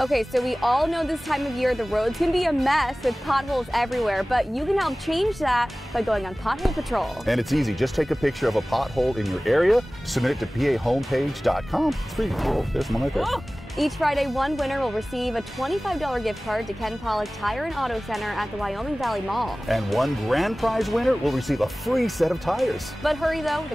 Okay, so we all know this time of year the roads can be a mess with potholes everywhere, but you can help change that by going on Pothole Patrol. And it's easy. Just take a picture of a pothole in your area, submit it to pahomepage.com. It's pretty cool. There's one there. Oh. Each Friday, one winner will receive a $25 gift card to Ken Pollock Tire and Auto Center at the Wyoming Valley Mall. And one grand prize winner will receive a free set of tires. But hurry though, the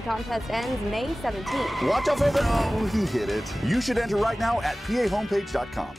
contest ends May 17th. Watch out for the... Oh, he hit it. You should enter right now at pahomepage.com.